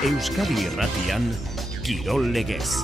Euskadi Irratian Kirol Legez.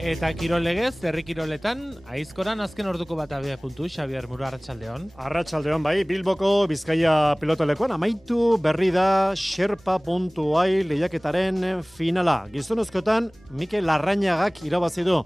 Eta kirol legez, herri kiroletan, aizkoran azken orduko bat abia puntu, Xabier Muro, Arratxaldeon. Arratxaldeon, bai, Bilboko Bizkaia pilotalekoan, amaitu berri da Sherpa.ai lehiaketaren finala. Gizonozkotan, Mikel Larrañagak irabazi du.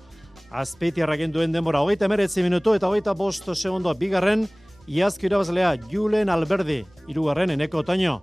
Azpeitiarraken duen denbora, hogeita emeretzi minutu eta hogeita bost segundo bigarren, iazki irabazlea Julen Alberdi, irugarren eneko otaino.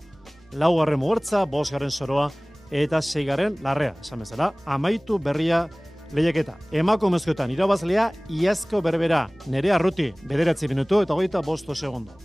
Laugarren mugertza, bosgarren soroa, eta seigarren larrea, esan bezala, amaitu berria lehiaketa. Emako mezkoetan irabazlea iazko berbera nere arruti bederatzi minutu eta goita bosto segundo.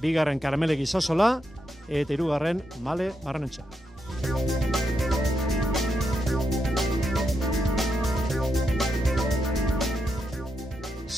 Bigarren karamele gizasola eta irugarren male marranentxa.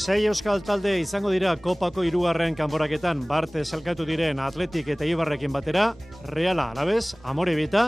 Sei euskal talde izango dira kopako irugarren kanboraketan Barte salkatu diren atletik eta ibarrekin batera, reala alabez, amore bita,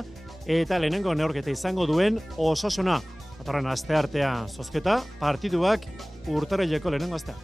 eta lehenengo neorketa izango duen osasuna. Atorren aste artea zozketa, partiduak urtareleko lehenengo astea.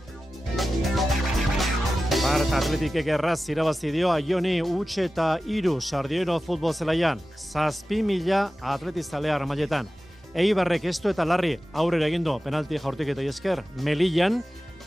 Bart atletikek erraz irabazi dio Aioni utxe eta iru sardiero futbol zelaian, zazpi mila atletizalea armailetan. Eibarrek estu eta larri aurrera egindu penalti jaurtik eta esker Melillan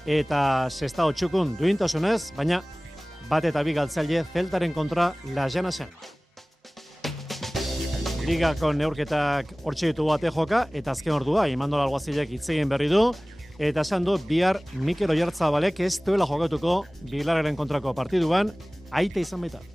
eta sesta otxukun duintasunez, baina bat eta bi galtzaile zeltaren kontra lajana zen. Ligako neurketak hortxe ditu bate joka, eta azken ordua, imandola alguazilek itzegin berri du, eta esan du bihar Mikel Oiartzabalek ez duela jokatuko Bilararen kontrako partiduan, aite izan baita.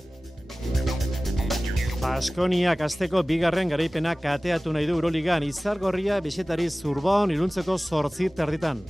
Baskoniak azteko bigarren garaipena kateatu nahi du Euroligan, izargorria bisetari zurbaon iruntzeko zortzi terditan.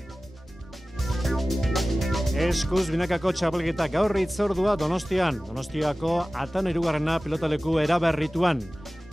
Eskuz binakako txapelketa gaur itzordua Donostian. Donostiako atan irugarrena pilotaleku eraberrituan.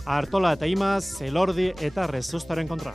Artola eta Imaz, Elordi eta Rezustaren kontra.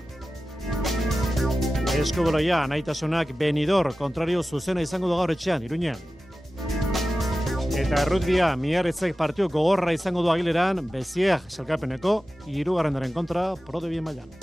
Eskuboloia, naitasunak Benidor, kontrario zuzena izango da gaur etxean, Iruñean. Eta rutbia, miarritzek partio gogorra izango du agileran, beziek selkapeneko, irugarrendaren kontra, prode bien mailan.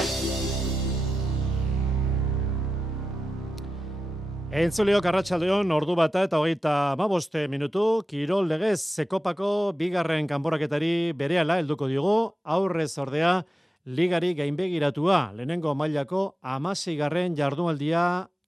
Entzuleo Karratxaldeon, ordu bata eta hogeita maboste minutu, Kirol legez Zekopako bigarren kanboraketari berehala helduko diogu, aurrez ordea ligari gainbegiratua, lehenengo mailako amasigarren jardunaldia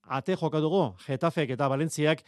ate joka Getafek eta Valentziak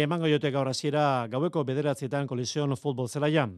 emango jote gaur hasiera gaueko bederatzietan kolizion futbol zelaian.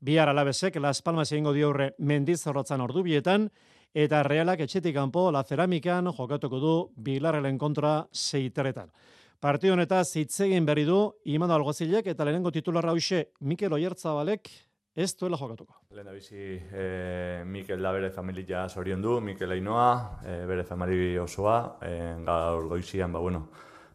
Bihar alabesek Las Palmas egingo diurre mendizorrotzan ordu bietan, eta realak etxetik kanpo la ceramikan jokatuko du Bilarrelen kontra seiteretan. Partio honetaz hitz egin berri du Imano Alguazilek eta lehenengo titularra hoxe Mikel Oiertzabalek ez duela jokatuko. Lehen bizi e, Mikel da bere familia sorion du, Mikel Ainoa, e, bere familia osoa, e, gaur goizian, ba bueno,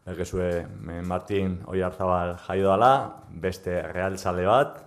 Berkezue Martin Oiarzabal jaio dala, beste realzale bat,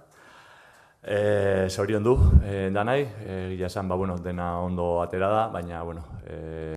E, Zorion du, e, danai, gila esan, ba, bueno, dena ondo atera da, baina, bueno, e,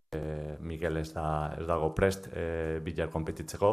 Mikel ez, da, ez dago prest e, bilar kompetitzeko,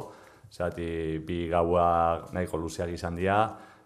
zati bi gaua nahiko luzeak izan dira,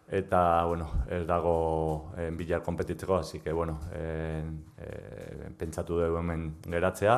eta, bueno, ez dago e, bilar kompetitzeko, hasi que, bueno, e, e, pentsatu dugu hemen geratzea,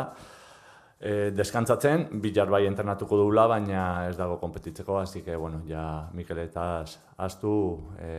e, deskantzatzen, bilar bai entrenatuko dugula, baina ez dago kompetitzeko, hasi que, bueno, ja Mikel eta astu, e,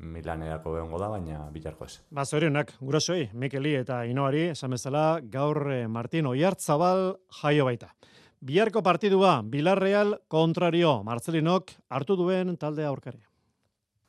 Milanerako behongo da, baina bilarko ez. Ba, zorionak, gurasoi, Mikeli eta Inoari, esan bezala, gaur eh, Martin Oiartzabal jaio baita. Biharko partidua, Bilarreal kontrario, Marcelinok hartu duen talde aurkari.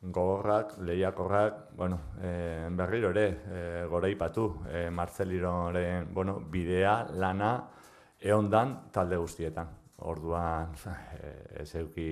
Gogorrak, lehiakorrak, bueno, e, berriro ere, e, gora ipatu, e, Marcelinoren, bueno, bidea, lana, eondan talde guztietan. Orduan, e, ez euki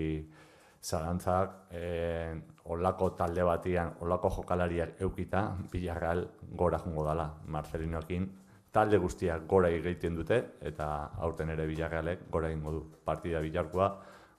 zalantzak, e, olako talde batian, olako jokalariak eukita, bilarreal gora jungo dala, Marcelinoekin, talde guztiak gora egiten dute, eta aurten ere bilarrealek gora egingo du. Partida bilarkoa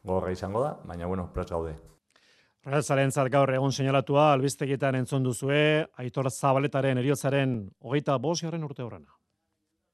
gogorra izango da, baina bueno, prez gaude. Real Zalentzat gaur egun seinalatua, albistegietan entzun duzue, Aitor Zabaletaren eriotzaren hogeita bosgarren urte horrena.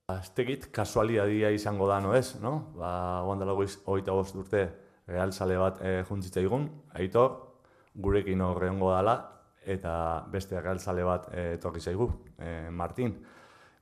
Aztegit, kasualidadia izango da, no ez, no? Ba, oan dela hogeita bost urte Real Zale bat e, juntzitza igun, Aitor, gurekin horrengo dala, eta beste agaltzale bat e, etorri zaigu, e, Martin.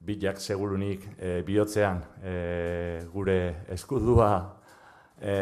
Bilak segurunik e, bihotzean e, gure eskudua e,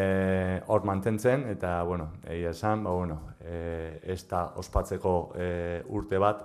hor mantentzen, eta, bueno, egia esan, ba, bueno, e, ez da ospatzeko e, urte bat,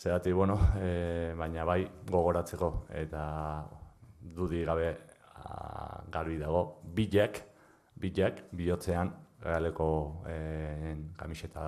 Zerati, bueno, e, baina bai gogoratzeko eta dudi gabe a, garbi dago, bilek, bilek, bihotzean, realeko e, kamiseta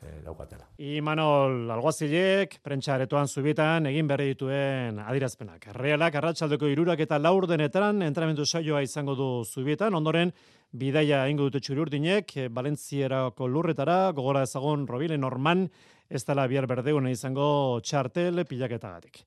e, daukatela. Imanol Alguazilek, prentsa aretoan zubietan, egin berri dituen adirazpenak. Realak, arratsaldeko irurak eta laur denetan, entramentu saioa izango du zubietan, ondoren, bidaia ingo dute txururdinek, Valentzierako lurretara, gogora ezagun Robile Norman, ez dela bihar berdeuna izango txartel pilaketagatik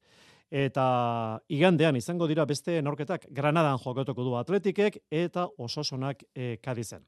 eta igandean izango dira beste norketak Granadan jokatuko du Atletikek eta Ososonak e, Kadizen.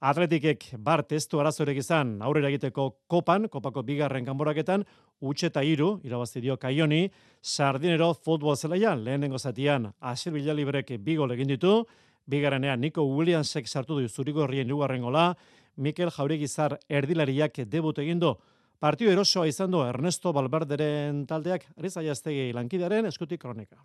Atletikek bar testu arazorek izan aurrera egiteko kopan, kopako bigarren kanboraketan, utxe eta iru, irabazi dio kaioni, sardinero futbol zelaian, lehenengo zatian, asir bilalibrek bigol egin ditu, bigarrenean Nico Williamsek sartu du zuriko lugarren gola, Mikel Jauregizar erdilariak debut egin du, Partio erosoa izan du Ernesto Balberderen taldeak, Ariza Jaztegi lankidearen eskutik kronika.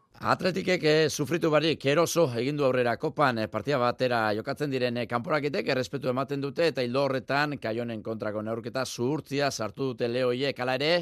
Atletikek eh, sufritu barik eroso egindu aurrera kopan eh, partia batera jokatzen diren eh, kanporaketek errespetu ematen dute eta hildo horretan kaionen kontrako neurketa zuhurtzia sartu dute lehoiek ala ere,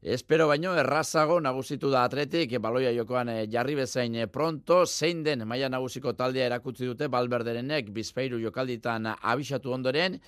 Espero baino errazago nagusitu da atletik, baloia jokoan eh, jarri bezain eh, pronto, zein den maia nagusiko taldea erakutsi dute balberderenek bizpeiru jokalditan abisatu ondoren,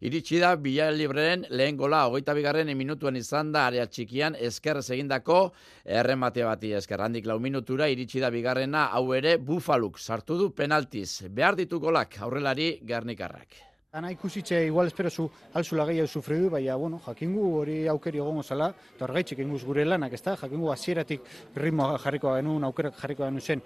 Iritsi da Libreren lehen gola hogeita bigarren minutuan izan da area txikian eskerrez egindako erremate bati esker. Handik lau minutura iritsi da bigarrena hau ere Bufaluk sartu du penaltiz. Behar ditu golak aurrelari garnikarrak. Ana ikusitxe igual espero zu alzula gehiago sufridu, baina, bueno, jakingu hori aukeri egongo zala, eta horregaitxik inguz gure lanak, ez da, jakingu hasieratik ritmo jarriko genuen, aukerak jarriko genuen zen,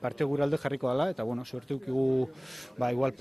parte gure alde jarriko dela, eta, bueno, suerte ba, igual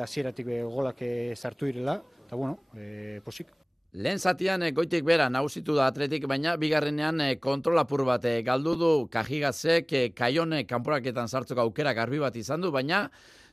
hasieratik golak sartu irela, eta bueno, e, posik. Lehen zatian eh, goitik bera nausitu da atletik, baina bigarrenean e, kontrolapur bat galdu du kajigazek kaione kanporaketan sartzeko aukera garbi bat izan du, baina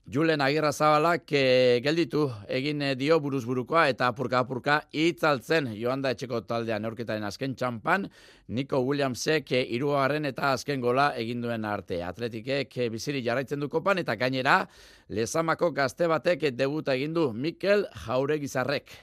Julen Agirra Zabalak e, gelditu egin dio buruzburukoa eta apurka-apurka itzaltzen joan da etxeko taldean neurketaren azken txampan, Nico Williamsek e, iruaren eta azken gola egin arte. Atletikek e, biziri jarraitzen du kopan eta gainera lezamako gazte batek debuta egin du Mikel Jauregizarrek.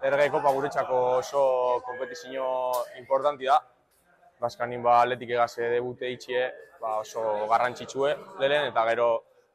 Ergai kopa guretzako oso kompetizio importanti da. Baskanin ba atletik egase debute itxie ba oso garrantzitsue lehen eta gero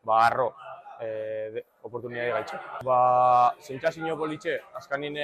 ba arro e, de, oportunidade gaitxe. Ba, zentsa zinio politxe, azkanin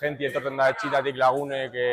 jenti etorten da etxitatik lagunek e,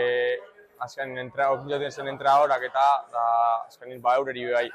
azkanin entra, okintzen zen entra horak eta da, azkanin ba eureri bai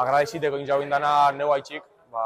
agradeziteko intzau indana neu haitxik, ba,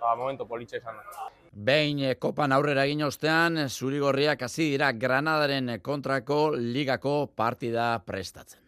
ba, momento politxe izan da. Behin eh, kopan aurrera egin ostean, zurigorriak hasi dira Granadaren kontrako ligako partida prestatzen.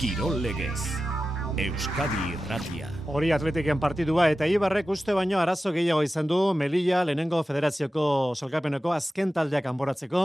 Kirol legez. Euskadi Irratia. Hori atletiken partidua eta Ibarrek uste baino arazo gehiago izan du Melilla lehenengo federazioko salkapeneko azken taldeak anboratzeko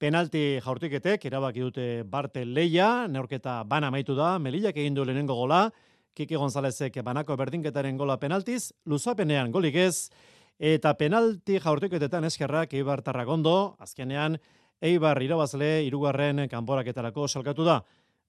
penalti jaurtiketek erabaki dute Barte Leia, neurketa bana amaitu da, Melillak egin du lehenengo gola, Kiki Gonzalezek banako berdinketaren gola penaltiz, luzapenean golik ez, eta penalti jaurtiketetan eskerrak Eibar Tarragondo, azkenean Eibar irabazle irugarren kanporaketarako salkatu da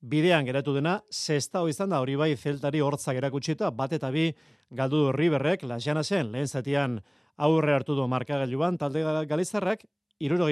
bidean geratu dena, sexta izan da hori bai zeltari hortzak erakutsita, bat eta bi galdu du Riverrek, lasjana zen, lehen zatian aurre hartu du markagailuan, talde galizarrak,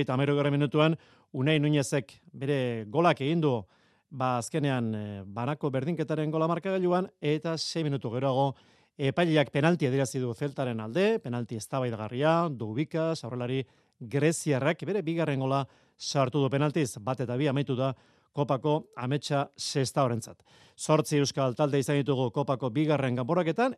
amero gara minutuan, unai nuñezek bere golak egin du, ba azkenean eh, banako berdinketaren gola markagailuan, eta 6 minutu geroago, epailiak penalti edirazi du zeltaren alde, penalti eztabaidagarria, dubikas, aurrelari greziarrak, bere bigarren gola sartu du penaltiz, bat eta bi amaitu da, kopako ametsa sexta horrentzat. Zortzi euskal talde izan ditugu kopako bigarren ganboraketan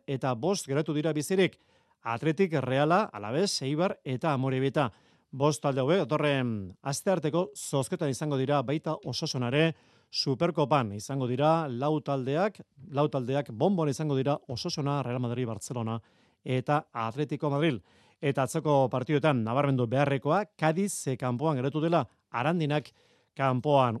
eta bost geratu dira bizirik atletik reala, alabez, eibar eta amorebita. Bost talde hauek, otorren astearteko zozketan izango dira baita ososonare superkopan izango dira lau taldeak, lau taldeak bonbon izango dira ososona Real Madrid Barcelona eta Atletico Madrid. Eta atzeko partioetan nabarmendu beharrekoa, Kadiz kanpoan geratu dela arandinak kanpoan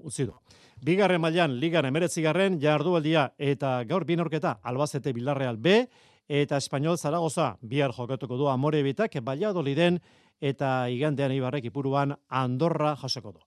utzi du. Bigarren mailan ligan emeretzigarren jardualdia eta gaur binorketa albazete bilarreal B eta Espainol Zaragoza bihar jokatuko du amore bitak Valladoliden eta igandean ibarrek ipuruan Andorra jasoko du.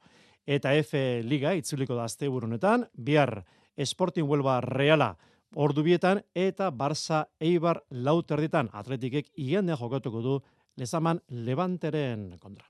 Eta F Liga itzuliko da azte burunetan, bihar Sporting Huelva Reala ordubietan eta Barça Eibar lauterditan atletikek igandean jokatuko du lezaman Levanteren kontra.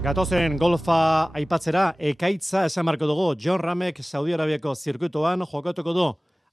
Gatozen golfa aipatzera, ekaitza esan marko dugu, John Ramek Saudi Arabiako zirkuitoan jokatuko du.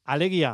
Alegia,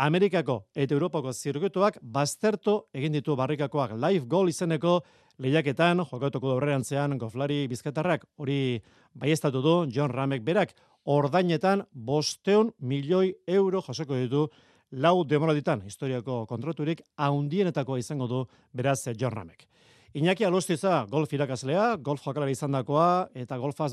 Amerikako eta Europako zirkuituak baztertu egin ditu barrikakoak. Live goal izeneko lehiaketan jokatuko du aurrerantzean goflari bizketarrak hori baiestatu du John Ramek berak. Ordainetan bosteun milioi euro jasoko ditu lau demoraditan historiako kontraturik haundienetakoa izango du beraz John Ramek. Iñaki Alustiza, golf irakaslea, golf jokalari izandakoa eta golfaz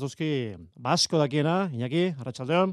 duzki basko dakiena, Iñaki, arratsaldeon.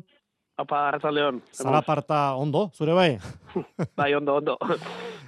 Apa, arratsaldeon. Zalaparta ondo, zure bai? bai, ondo, ondo.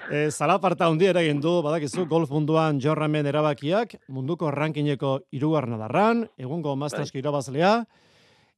E, zalaparta ondi ere egin du, badakizu, golf munduan jorramen erabakiak, munduko rankingeko irugarna darran, egungo masterski bai. irabazlea,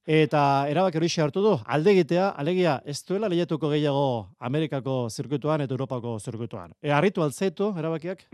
eta erabaki hori hartu du, alde egitea, alegia, ez duela lehiatuko gehiago Amerikako zirkuituan eta Europako zirkuituan. E, harritu altzeitu erabakiak?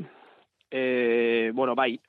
E, bueno, bai,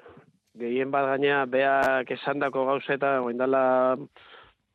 gehien bat gaina beak esandako gauzeta, oindala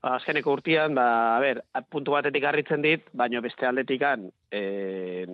azkeneko urtean, ba, a ber, puntu batetik harritzen dit, baino beste aldetikan e,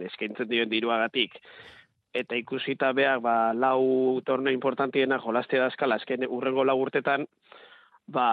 eskaintzen dioen diruagatik. Eta ikusita beak, ba, lau torneo importantiena jolazte dazkala, azken urrengo lau urtetan, ba,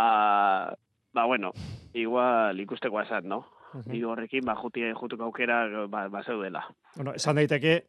ba, bueno, igual ikusteko esan, no? -huh. horrekin, ba, jutien jutuk aukera, ba, ba zeudela. Bueno, esan daiteke,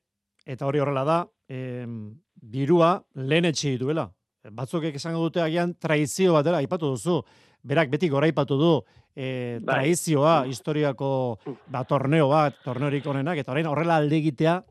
eta hori horrela da, eh, birua lehen etxi duela. Batzuk esango dute agian traizio bat dela, aipatu duzu. Berak beti goraipatu du e, traizioa, historiako ba, torneo bat, torneorik onenak, eta orain horrela alde egitea,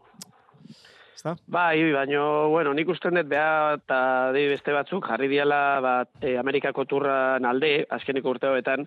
Ba, Bai, baina, bueno, nik uste dut beha eta beste batzuk jarri diala bat, e, Amerikako turran alde, azkeniko urteoetan,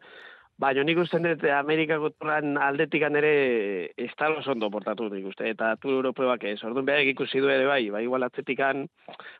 Baina nik uste dut Amerikako turran aldetik ere estalo ondo portatu nik uste, eta tur europeoak ez. Orduan behar ikusi du ere bai, bai igual atzetikan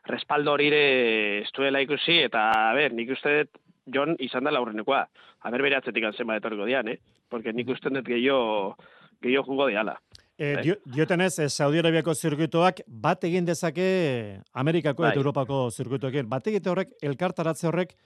respaldo horire estuela ikusi, eta a ber, nik uste dut John izan da laurrenekoa. A ber, bere atzetikan zenba etorriko dian, eh? Porque nik uste dut gehiago, gehiago jugo diala. E, bai. diotenez, eh, Saudi Arabiako zirkuitoak bat egin dezake Amerikako bai. eta Europako zirkuitoekin. Bat egite horrek, elkartaratze horrek,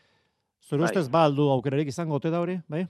zure bai. ustez ba aldu aukerarik izango ote da hori, bai?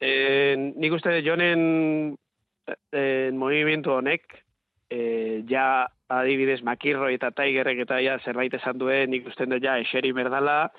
Eh, nik uste jonen eh, movimiento honek, eh, ja adibidez makirro eta taigerrek eta ja zerbait esan duen, nik uste dut ja eseri merdala,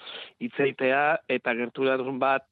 itzeitea eta gerturatun bat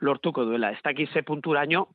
lortuko duela. Ez dakiz ze punturaino,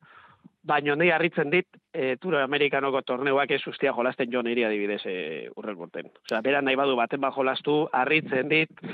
baino nahi harritzen dit, e, Turo Amerikanoko torneuak ez ustia jolasten jo niri adibidez e, urren gorten. Osea, bera nahi badu baten bat jolastu, harritzen dit,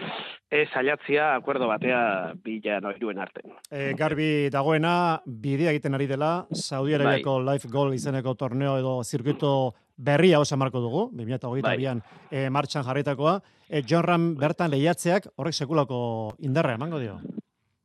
ez saiatzia akuerdo batea bila noiruen arten. E, garbi dagoena, bidea egiten ari dela, Saudi Arabiako bai. Life Goal izeneko torneo edo zirkuito berria osa marko dugu, 2008 bai. e, martxan jarritakoa. E, John Ram bertan lehiatzeak horrek sekulako indarra emango dio?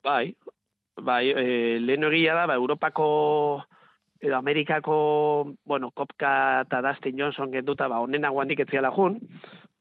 Bai, bai, e, lehen da, ba, Europako edo Amerikako, bueno, Kopka eta Dustin Johnson genduta, ba, onena guandik etziala jun,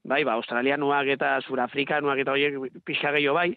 bai, ba, australianuak eta surafrikanuak eta horiek pixa gehiago bai,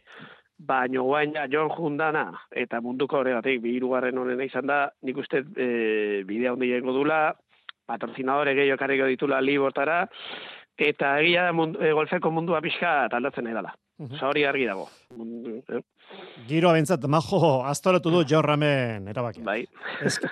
baina guain ja, John Jundana eta munduko horregatik, bi irugarren honena izan da, nik uste e, bidea hondi jengo dula, patrocinadore gehiago karriko ditula libortara, eta egia da e, golfeko mundua pixka taldatzen edala. Uh -huh. hori argi dago. Eh? Giro abentzat, majo, astoratu du jorramen, erabaki. Bai.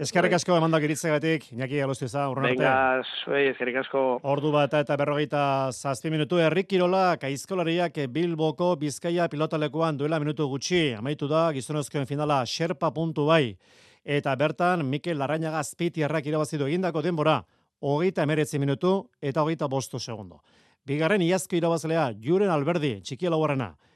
eskerrik asko emandak iritzegatik, inaki aluztiza, urren arte. Venga, zuei, eskerrik asko. Ordu bat eta berrogeita zazpi minutu, Errik Kirola, kaizkolariak Bilboko Bizkaia pilotalekuan duela minutu gutxi, amaitu da, gizonozkoen finala, xerpa puntu bai. Eta bertan, Mikel Larrañaga azpiti errak irabazidu egindako denbora, hogeita emeretzi minutu eta hogeita bostu segundo. Bigarren iazko irabazlea, Juren Alberdi, txiki lauarrena,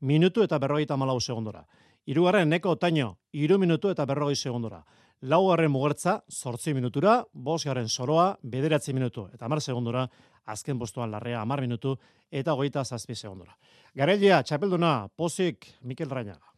minutu eta berrogeita malau segundora. Hirugarren neko otaino, iru minutu eta berrogei segundora. Laugarren mugertza, sortzi minutura, bosgarren soroa, bederatzi minutu eta amar segundora, azken bostuan larrea amar minutu eta goita zazpi segundora. Garelia, txapelduna, pozik, Mikel Rainaga.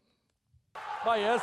Bai ez,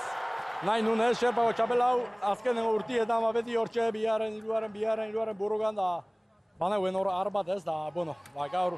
nahi nun ez, xerpako txapelau, azken urtietan, ba, beti hortxe, biaren, iruaren, biaren, iruaren burugan da, Bana guen hor arbat ez, da, bueno, ba, gaur,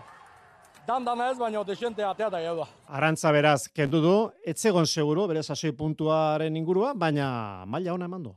dan dana ez, baina desente atea da gau da. Arantza beraz, kendu du, etzegon seguro, bere sasoi puntuaren ingurua, baina maila hona eman du.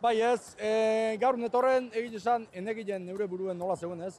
Bai ez, e, gaur netorren egin izan, enegilen neure buruen nola zegoen ez.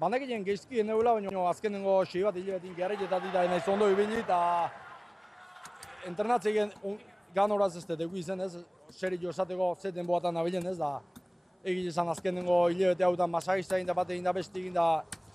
Banegilen geizki neula, baina azkenengo xei bat hilebetin gerretetatik da, nahiz ondo ibili, eta internatzegen gan horaz ez dugu izan ez, seri jo esateko zeten boatan nabilen ez, da egin izan azkenengo hilabete hau da masagista egin da bat egin da beste egin da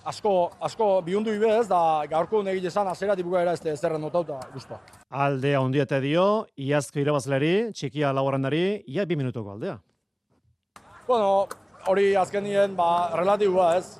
asko, asko bihundu ibez, da gaurko negile zan azeratik bukaera ez zerren notauta guzpa. Aldea hundiete dio, iazko irabazleri, txikia laborandari, ia bi minutuko aldea. Bueno, hori azken nien, ba, relatibua ez.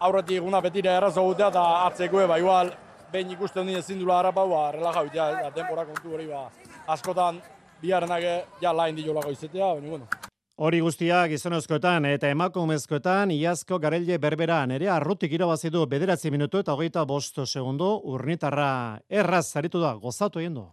Aurretik eguna betire errazo gutea eta atzekoe, ba, igual, behin ikusten nien zindula harrapau, ba, relaja bitea, ez, da, tempora kontu hori, ba, askotan, biharrenak ja lain di jolako izetea, baina, bueno. Hori guztia gizonezkoetan eta emakumezkoetan iazko garelje berberan ere arrutik irabazi du bederatzi minutu eta hogeita bost segundo urnitarra erraz zaritu da gozatu egin du.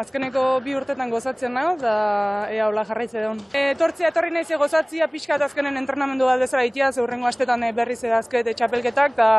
Azkeneko bi urtetan gozatzen nago, da ea hola jarraitze duen. E, tortzia etorri nahi gozatzia pixka eta azkenen entrenamendu aldezara itia, zeurrengo astetan berriz edazket txapelketak, da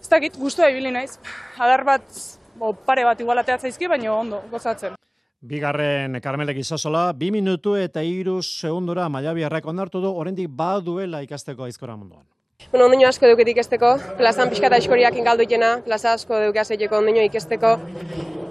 ez dakit, guztua ibili naiz. Adar bat, bo, pare bat igualateatzaizki, baina ondo, gozatzen. Bigarren Carmelek izasola, bi minutu eta iru segundura maiabiarrak onartu du, oraindik baduela ikasteko aizkora munduan. Bueno, ondino asko duket ikesteko, plazan pixka eta eskoriak ingaldu jena, plaza asko duke azeieko ondino ikesteko.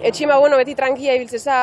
Etxima, bueno, beti tranquia ibiltzeza,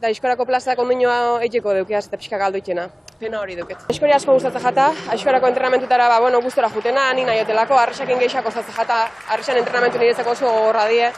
da eskorako plazak ondino egeko duke eta pixka galdu jena. Pena hori duket. Eskoria asko gustatzen jata, eskorako entrenamentutara, ba, bueno, gustora jutena, ni nahi otelako, arresakin gehiago gustatzen jata, arresan entrenamentu niretzako oso gogorra die.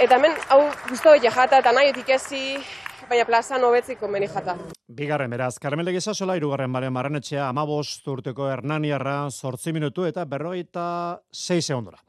Eta hemen, hau guztu hori jata eta nahi otik ezi, baina plaza nobetzik konbeni jata. Bigarren beraz, Carmele Gizasola, irugarren baren barrenetxea, amabost urteko Hernaniarra, sortzi minutu eta berrogeita sei segundura.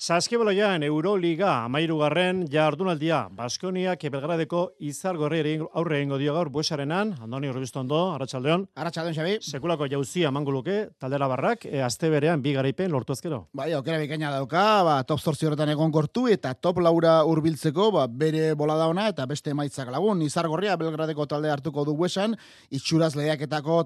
Saskiboloian Euroliga amairugarren jardunaldia Baskoniak Belgradeko izar gorri aurre egingo dio gaur buesarenan, Andoni Urbistondo, Arratsaldeon. Arratsaldeon Xabi. Sekulako jauzia manguluke taldera barrak, e, aste berean bi garaipen lortu ezkero. Bai, aukera bikaina dauka, ba, top 8 horretan egon kortu eta top laura hurbiltzeko, ba, bere bolada ona eta beste emaitzak lagun. Izar gorria Belgradeko talde hartuko du buesan, itxuraz lehiaketako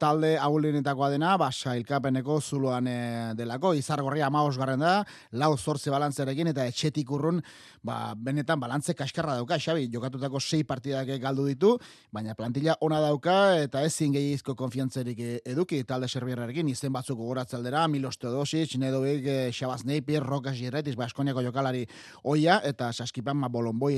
talde ahulenetakoa dena, ba, sailkapeneko zuloan e, delako. Izar gorria 15 garren da, lau zortze balantzerekin eta etxetik urrun ba, benetan balantze kaskarra dauka, Xabi, jokatutako sei partidak galdu ditu, baina plantilla ona dauka eta ezin gehiizko konfiantzerik eduki talde serbierrarekin izen batzuk gogoratzaldera, Milos Teodosic, Nedovic, Xabaz Neipir, Rokas Jirretis, Baskoniako jokalari oia, eta Saskipan ma Bolonboi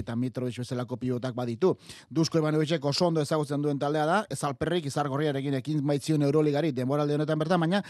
eta Mitrovic bezalako pivotak baditu. Dusko Ivanovicek oso ondo ezagutzen duen taldea da, ez alperrik izar gorriarekin ekin maitzion Euroligari denboralde honetan bertan, baina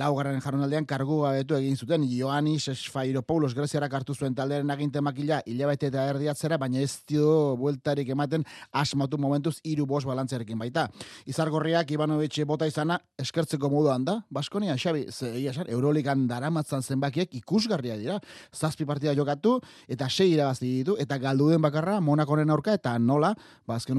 laugarren jarunaldean kargu gabetu egin zuten Ioannis Esfairopoulos Greziarak hartu zuen taldearen aginte makila hilabete eta erdiatzera, baina ez dio bueltarik ematen asmatu momentuz hiru bost balantzerekin baita. Izargorriak Ivanovic bota izana eskertzeko moduan da, Baskonia, Xabi, ze, esan, Euroligan daramatzan zenbakiek ikusgarria dira. Zazpi partida jokatu eta sei irabazi ditu eta galdu den bakarra Monakoren aurka eta nola, ba azken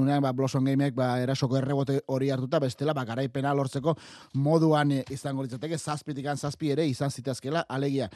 unean ba Blossom Gameek ba erasoko errebote hori hartuta bestela ba garaipena lortzeko moduan izango litzateke zazpitikan zazpi ere izan zitezkela alegia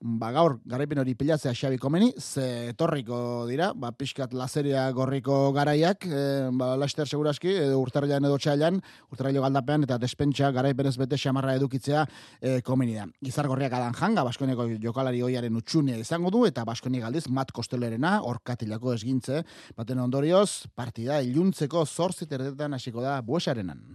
ba gaur garaipen hori pilatzea Xabi Komeni, ze etorriko dira, ba pixkat lazeria gorriko garaiak, e, ba Laster seguraski edo urtarrilan edo txailan, urtarrilo galdapean eta despentsa garaipenez bete xamarra edukitzea e, Komeni da. Gizar gorriak adan janga, Baskoneko jokalari hoiaren utxunia izango du eta Baskoni galdiz mat kostelerena orkatilako esgintze, baten ondorioz partida iluntzeko 8 terdetan hasiko da buesarenan.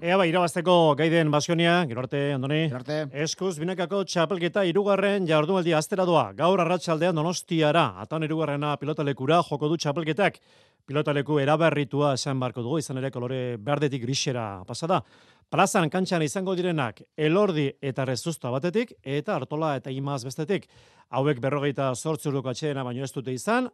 Ea ba irabazteko gaiden Baskonia, gero arte Andoni. Gero arte. Eskuz binakako txapelketa hirugarren jardunaldi astera doa. Gaur arratsaldean Donostiara, atan hirugarrena pilotalekura joko du txapelketak. Pilotaleku eraberritua esan barko dugu, izan ere kolore berdetik grisera pasada. Plazan kantxan izango direnak elordi eta rezusta batetik, eta hartola eta imaz bestetik. Hauek berrogeita sortzi urduko atxeena baino ez dute izan,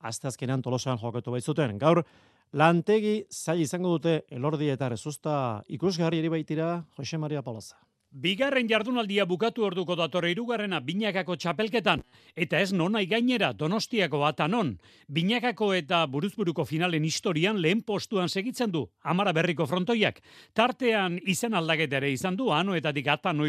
azteazkenean tolosan jokatu baitzuten. Gaur, lantegi zail izango dute elordi eta rezusta ikusgarri eri baitira Jose Maria Poloza. Bigarren jardunaldia bukatu orduko datorre irugarrena binakako txapelketan, eta ez nonai gainera donostiako atanon. Binakako eta buruzburuko finalen historian lehen postuan segitzen du, amara berriko frontoiak. Tartean izen aldaketa ere izan du, anoetatik atano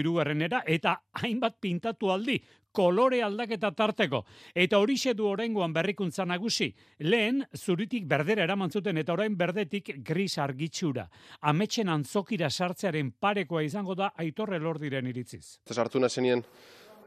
irugarrenera, eta hainbat pintatu aldi, kolore aldaketa tarteko. Eta hori du orengoan berrikuntza nagusi. Lehen, zuritik berdera eraman zuten eta orain berdetik gris argitsura. Ametxen antzokira sartzearen parekoa izango da aitorre lordiren iritziz. Sartu nazenien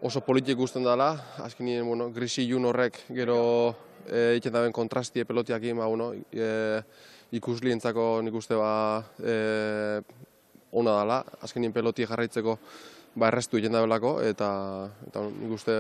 oso politik guztien dela, azkenien bueno, grisi jun horrek gero e, iken daben kontrastie pelotiak ima, bueno, e, ikuslientzako nik uste ba e, ona dela, azkenien peloti jarraitzeko ba errestu egiten da eta eta nik uste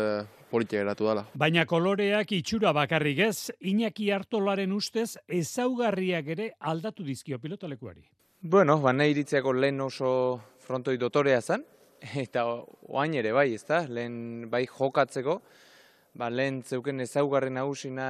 politia geratu dela. Baina koloreak itxura bakarrik ez, Iñaki Artolaren ustez ezaugarriak ere aldatu dizkio pilotalekuari. Bueno, ba nahi iritzeako lehen oso frontoi dotorea zen, eta oain ere bai, ezta? Lehen bai jokatzeko, ba, lehen zeuken ezaugarren nagusina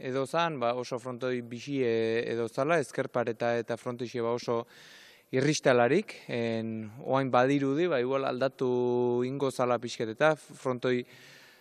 edo zan, ba, oso frontoi bixi e, edo zala, ezkerpareta eta frontoixe ba oso irristalarik, en, oain badirudi, ba, igual aldatu ingo zala pixket eta frontoi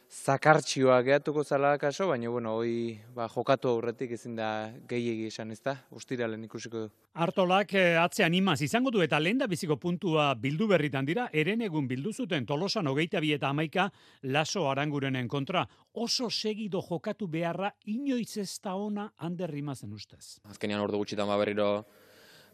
zakartxioa gehatuko zala kaso, baina, bueno, hoi ba, jokatu aurretik ezin da gehiegi esan ez da, ustiralen ikusiko du. Artolak eh, atzean imaz izango du eta lehen da biziko puntua bildu berritan dira, eren egun bildu zuten tolosan hogeita bi eta amaika laso arangurenen kontra. Oso segido jokatu beharra inoiz ez da ona handerrimazen ustez. Azkenian ordu gutxitan ba berriro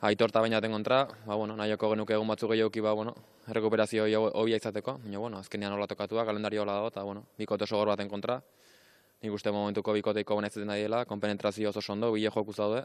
aitorta bainaten kontra, ba, bueno, nahioko genuke egun batzuk gehiagoki, ba, bueno, rekuperazio hobia izateko, baina, bueno, azkenean hola tokatua, kalendario hola dago, eta, bueno, bikote oso baten kontra, nik uste momentuko bikoteiko benetzen nahiela, konpenetrazio oso sondo, bile joku zaude,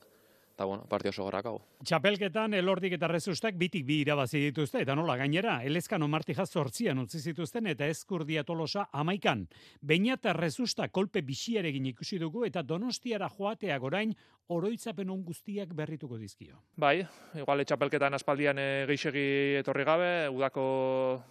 eta bueno, partio oso gorrak hau. Txapelketan elordik eta rezustak bitik bi irabazi dituzte, eta nola gainera, elezkano martija zortzian utzi zituzten eta eskurdia tolosa amaikan. Baina eta rezusta kolpe bixiaregin ikusi dugu eta donostiara joatea gorain oroitzapen on guztiak berrituko dizkio. Bai, igual txapelketan aspaldian e, geixegi etorri gabe, udako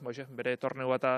boixe, bere torneu eta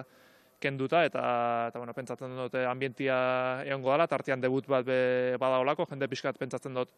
kenduta eta eta bueno, pentsatzen dut ambientia egongo dela, tartean debut bat be badaolako, jende pixkat pentsatzen dut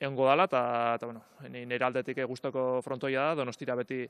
egongo dala, eta, bueno, nire aldetik gustoko frontoia da, donostira beti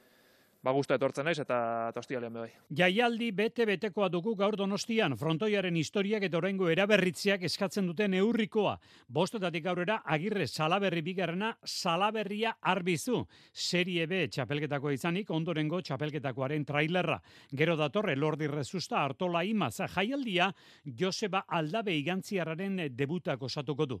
ba gustu etortzen naiz eta hostialean bai. Jaialdi bete betekoa dugu gaur Donostian frontoiaren historiak eta oraingo eraberritziak eskatzen duten neurrikoa. Bostetatik aurrera Agirre Salaberri bigarrena Salaberria Arbizu. Serie B txapelketakoa izanik ondorengo txapelketakoaren trailerra. Gero datorre Lordi Rezusta Artola Imaz jaialdia Joseba Aldabe igantziarraren debutak osatuko du.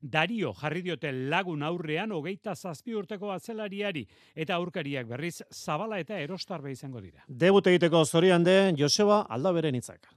Dario jarri diote lagun aurrean hogeita zazpi urteko atzelariari eta aurkariak berriz zabala eta erostarbe izango dira. Debut egiteko zorian de Joseba Aldaberen hitzak.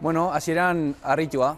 Bueno, hasieran harritua.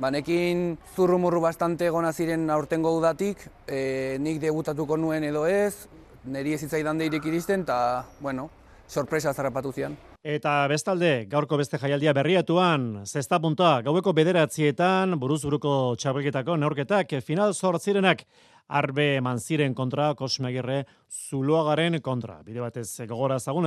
Banekin zurrumurru bastante gona ziren aurtengo udatik, e, nik debutatuko nuen edo ez, niri ez itzaidan deirik iristen, eta, bueno, sorpresa zarrapatu zian. Eta bestalde, gaurko beste jaialdia berriatuan, zesta punta, gaueko bederatzietan, buruz buruko txapelketako neurketak, final zortzirenak, arbe eman ziren kontra, kosmegirre, zuloagaren kontra. Bide batez, gogora zagun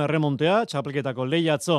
erremontea, txapelketako lehiatzo,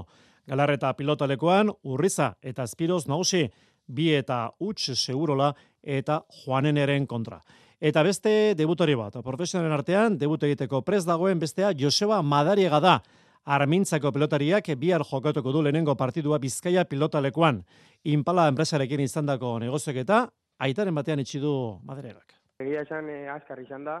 galarreta pilotalekoan, urriza eta espiroz nagusi, bi eta huts segurola eta joaneneren kontra. Eta beste debutori bat, profesionalen artean, debut egiteko prez dagoen bestea Joseba Madariega da, armintzako pelotariak bihar jokatuko du lehenengo partidua Bizkaia pilotalekuan. Impala enpresarekin izandako negoziaketa, aitaren batean itxi du Madariegak. Egia esan e, azkar izan da,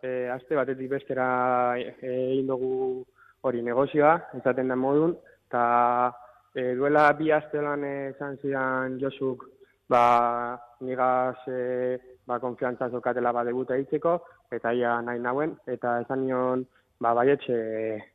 e, aste batetik bestera egin e, dugu hori negozioa, izaten da modun, eta e, duela bi aste lan esan zidan Josuk, ba, nigaz e, ba, konfiantza zokatela ba, debuta eitzeko, eta ia nahi nauen, eta esan nion, ba, baietxe,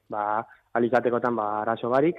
ba, alizatekotan ba arazo barik.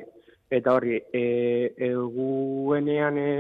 Eta horri e, eguenean e,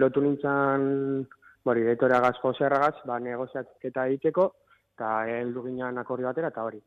lotu nintzen hori detorea gaz joserragaz ba negoziaketa egiteko eta heldu ginean akordio batera eta hori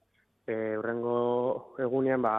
e, urrengo egunean ba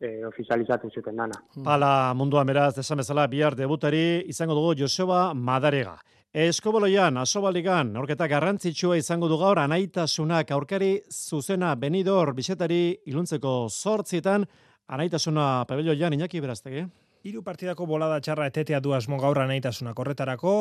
e, ofizializatu zuten dana. Pala munduan beraz, esan bezala, bihar debutari izango dugu Joseba Madarega. Eskoboloian, asobaligan, aurketa garrantzitsua izango du gaur, anaitasunak aurkari zuzena benidor bisetari iluntzeko sortzietan, anaitasuna pabelloian, inaki beraztegi. Hiru partidako bolada txarra etetea du asmo gaur anaitasunak horretarako,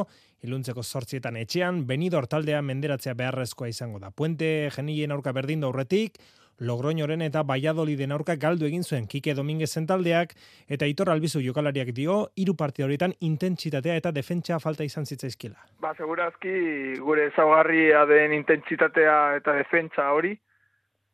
iluntzeko sortzietan etxean, benidor taldea menderatzea beharrezkoa izango da. Puente genilien aurka berdin aurretik, Logroñoren eta Valladoliden aurka galdu egin zuen Kike Dominguez taldeak eta Itor Albizu jokalariak dio hiru partida horietan intentsitatea eta defentsa falta izan zitzaizkiela. Ba, segurazki gure ezaugarria den intentsitatea eta defentsa hori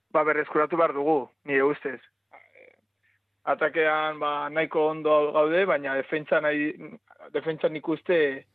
ba berreskuratu behar dugu, nire ustez. Atakean ba nahiko ondo gaude, baina defentsa nahi defentsa ikuste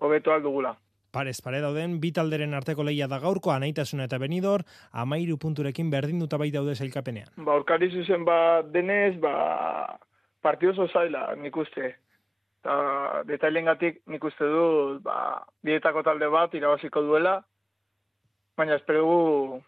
hobeto aldugula parez pare dauden, bi talderen arteko lehia da gaurko, anaitasuna eta benidor, amairu punturekin berdin duta bai daude zailkapenean. Ba, orkari zuzen ba denez, ba, partidu oso zaila, nik uste. Ta, detailen gatik nik uste du, ba, dietako talde bat irabaziko duela, baina espero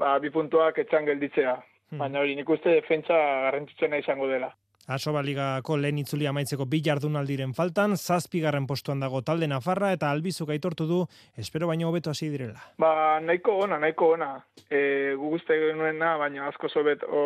ba, bi puntuak etxan gelditzea. Hmm. Baina hori, nik uste defentsa garrantzitsena izango dela. Asoba ligako lehen itzuli amaitzeko bi jardunaldiren faltan, zazpigarren postuan dago talde Nafarra eta albizuk aitortu du, espero baino hobeto hasi direla. Ba, nahiko ona, nahiko ona. E, guguzte genuena, baina asko zobet o,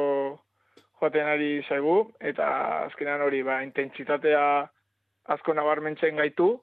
joaten ari zaigu, eta azkenan hori, ba, intentsitatea asko nabarmentzen gaitu,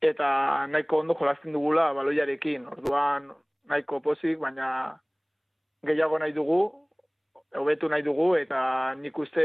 eta nahiko ondo jolasten dugula baloiarekin. Orduan nahiko pozik, baina gehiago nahi dugu, hobetu nahi dugu, eta nik uste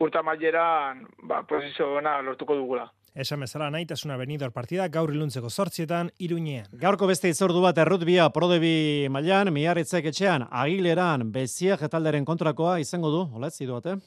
urta maileran ba, posizio ona lortuko dugula. Esan bezala nahitasuna benidor partida gaur iluntzeko sortzietan iruñean. Gaurko beste itzordu bat errutbia prodebi mailan, miarritzek etxean, agileran, beziak etalderen kontrakoa izango du, hola ez bate?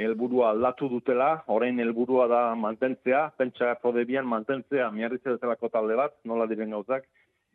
helburua aldatu dutela, orain helburua da mantentzea, pentsa prodebian mantentzea, miarritze dut talde bat, nola diren gauzak,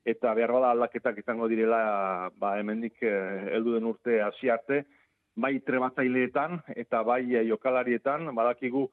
eta behar bada aldaketak izango direla, ba, hemendik eh, heldu den urte hasi arte, bai trebatzaileetan eta bai eh, jokalarietan, badakigu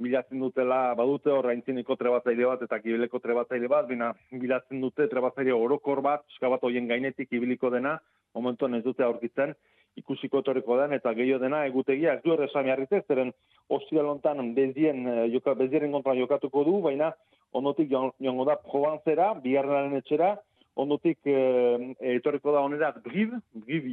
bilatzen dutela, badute hor aintziniko trebatzaile bat eta kibileko trebatzaile bat, bina bilatzen dute trebatzaile orokor bat, eskabat hoien gainetik ibiliko dena, momentuan ez dute aurkitzen, ikusiko etorriko den eta gehiago dena egutegia ez du erresan jarritez, zeren ostialontan bezien, eh, joka, bezieren kontra jokatuko du, baina ondotik joango da Provenzera, bigarrenaren etxera, ondotik e, etorriko da honera Briv, Briv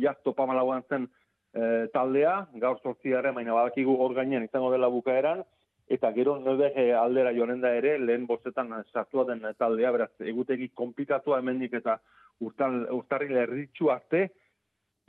jak topa malauan zen e, taldea, gaur sortziare, baina badakigu hor gainean izango dela bukaeran, eta gero nebe aldera joanen da ere, lehen bostetan sartua den taldea, beraz, egutegi komplikatu hemendik eta urtarri urtarri arte,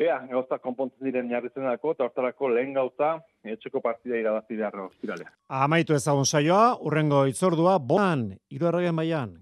Ea, gauza konpontzen diren jarritzen dako, eta hortarako lehen gauza, etxeko partida irabazi beharra ostiralea. Amaitu ezagun saioa, urrengo itzordua, bonan, iru errogen baian,